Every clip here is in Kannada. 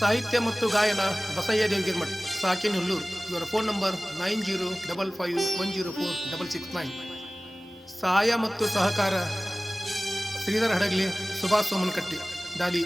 ಸಾಹಿತ್ಯ ಮತ್ತು ಗಾಯನ ಬಸಯ್ಯ ದೇವಗಿರ್ಮಠ್ ಸಾಕಿನ್ ಹುಲ್ಲೂರು ಇವರ phone number nine zero double five one zero four double six nine ಸಹಾಯ ಮತ್ತು ಸಹಕಾರ ಶ್ರೀಧರ ಹಡಗ್ಲಿ, ಸುಭಾಷ್ ಸೋಮನಕಟ್ಟಿ. ದಾಲಿ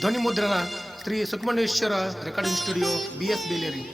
ಧ್ವನಿ ಮುದ್ರಣ Shri Subrahmanyeshwara recording studio B S Beleri.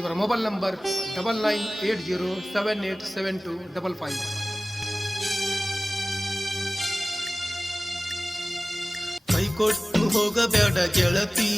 ಇವರ mobile number double nine eight zero seven eight seven two double five ಕೈ ಕೊಟ್ಟು ಹೋಗಬೇಡ ಗೆಳತಿ.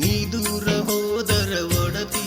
ನೀ ದೂರ ಹೋದರ ಒಡತಿ,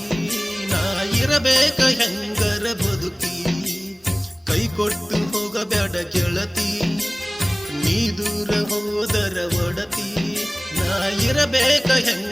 ನಾ ಇರಬೇಕ ಹೆಂಗರ ಬದುಕಿ. ಕೈ ಕೊಟ್ಟು ಹೋಗಬೇಡ ಗೆಳತಿ, ನೀ ದೂರ ಹೋದರ ಒಡತಿ, ನಾ ಇರಬೇಕ ಹೆಂಗರ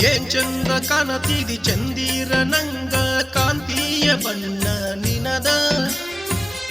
ಏನ್ ಚಂದ ಕಾಣತಿದಿ ಚಂದೀರ ನಂಗ, ಕಾಂತಿಯ ಬಣ್ಣ ನಿನದ.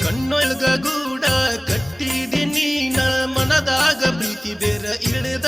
ಕಣ್ಣೊಳಗ ಗೂಡ ಕಟ್ಟಿದಿ ನೀನ, ಮನದಾಗ ಪ್ರೀತಿ ಬೇರ ಇಳಿದ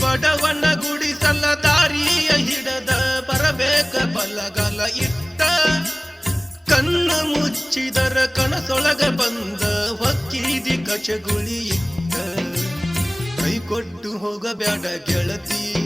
ಬಡವನ ಗುಡಿಸಲ ದಾರಿಯ ಹಿಡದ, ಬರಬೇಕ ಬಲಗಲ ಇಟ್ಟ. ಕಣ್ಣ ಮುಚ್ಚಿದರ ಕನಸೊಳಗ ಬಂದ, ಹೊಕ್ಕಿದಿ ಕಚಗುಳಿ ಇಟ್ಟ. ಕೈ ಕೊಟ್ಟು ಹೋಗಬೇಡ ಗೆಳತಿ.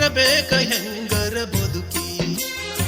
ಇರಬೇಕ ಹೆಂಗರ ಬದುಕಿ?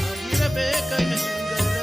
ಆಗಿರಬೇಕ ಹೆಂಗರ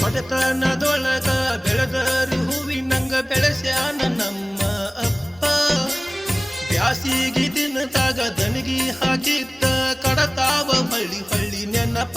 ಬಡತನದೊಳಗ ಬೆಳೆದರು ಹೂವಿನಂಗ ಬೆಳೆಸ್ಯಾನ ನಮ್ಮ ಅಪ್ಪ. ಬ್ಯಾಸಿಗಿ ದಿನದಾಗ ದನಗಿ ಹಾಕಿದ್ದ ಕಡತಾವ ಹಳ್ಳಿ ಹಳ್ಳಿ ನೆನಪ.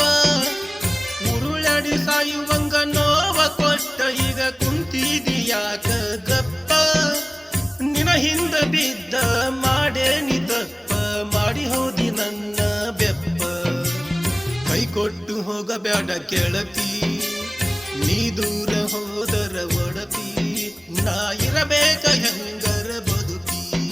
ಉರುಳಡಿ ಸಾಯುವಂಗ ನೋವ ಕೊಟ್ಟ ಈಗ ಕುಂತಿದಿ ಯಾಕ ಗಪ್ಪ. ನಿನ ಹಿಂದ ಬಿದ್ದ ಮಾಡೇ ಮಾಡಿ ಹೋದಿ ನನ್ನ ಬೆಪ್ಪ. ಕೈ ಕೊಟ್ಟು ಹೋಗಬೇಡ ಕೆಳತಿ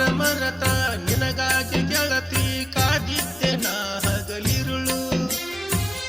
ಮನಿಮಾರ ಮರತ ನಿನಗಾಗಿ ಗೆಳತಿ ಕಾದಿದ್ದೆ ನಾ ಹಗಲಿರುಳು.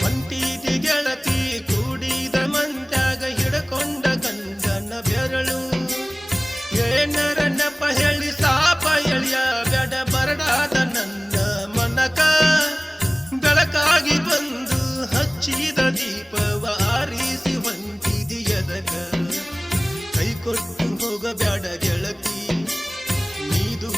ಹೊಂಟಿದಿ ಗೆಳತಿ ಕೂಡಿದ ಮಂತ್ಯಾಗ ಹಿಡಕೊಂಡ ಗಂಡನ ಬೆರಳು. ಏನರ ನೆಪ ಹೇಳಿ ಸಾಪ ಎಳಿಯ ಬೆಡ ಬರಡಾದ ನನ್ನ ಮನಕ ಬೆಳಕಾಗಿ ಬಂದು ಹಚ್ಚಿದ ದೀಪವ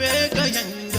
ಬೇಗ ಹೆಂಗ